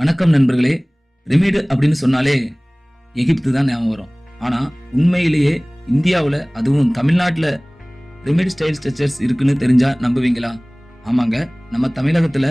வணக்கம் நண்பர்களே. பிரமிடு அப்படின்னு சொன்னாலே எகிப்து தான் ஞாபகம் வரும். ஆனால் உண்மையிலேயே இந்தியாவில் அதுவும் தமிழ்நாட்டில் பிரமிட் ஸ்டைல் ஸ்ட்ரக்சர்ஸ் இருக்குன்னு தெரிஞ்சா நம்புவீங்களா? ஆமாங்க நம்ம தமிழகத்தில்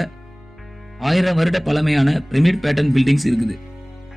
ஆயிரம் வருட பழமையான பிரமிட் பேட்டர்ன் பில்டிங்ஸ் இருக்குது.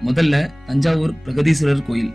முதல்ல தஞ்சாவூர் பிரகதீஸ்வரர் கோயில்.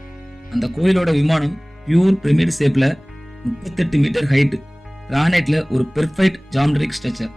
அந்த கோயிலோட விமானம் பியூர் பிரமிட் ஷேப்பில் முப்பத்தெட்டு மீட்டர் ஹைட் கிரானைட்ல ஒரு பெர்ஃபெக்ட் ஜாமெட்ரிக் ஸ்ட்ரக்சர்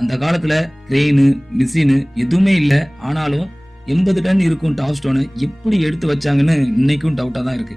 அந்த காலத்துல கிரெயின் மிஷினு எதுவுமே இல்லை. ஆனாலும் எண்பது டன் இருக்கும் டாப் ஸ்டோனை எப்படி எடுத்து வச்சாங்கன்னு இன்னைக்கும் டவுட்டாக தான் இருக்கு.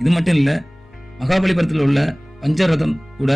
இது மட்டும் இல்லை மகாபலிபுரத்தில் உள்ள பஞ்சரதம் கூட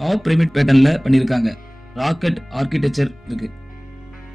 ஹாஃப் பிரமிட் பேட்டர்ன்ல பண்ணியிருக்காங்க ராக்கெட் ஆர்கிடெக்சர் இருக்கு.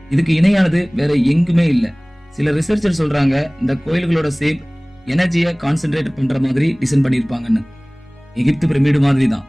இதுக்கு இணையானது வேற எங்குமே இல்லை. சில ரிசர்ச்சர் சொல்றாங்க இந்த கோயில்களோட சேப் எனர்ஜியை கான்சென்ட்ரேட் பண்ற மாதிரி டிசைன் பண்ணியிருப்பாங்கன்னு எகிப்து பிரமிடு மாதிரி தான்.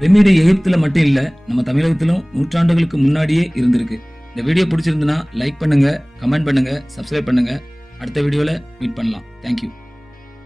பிரமிடு எகிப்தில் மட்டும் இல்லை நம்ம தமிழகத்திலும் நூற்றாண்டுகளுக்கு முன்னாடியே இருந்திருக்கு. இந்த வீடியோ பிடிச்சிருந்துன்னா லைக் பண்ணுங்க கமெண்ட் பண்ணுங்க சப்ஸ்கிரைப் பண்ணுங்க. அடுத்த வீடியோவில் மீட் பண்ணலாம். தேங்க்யூ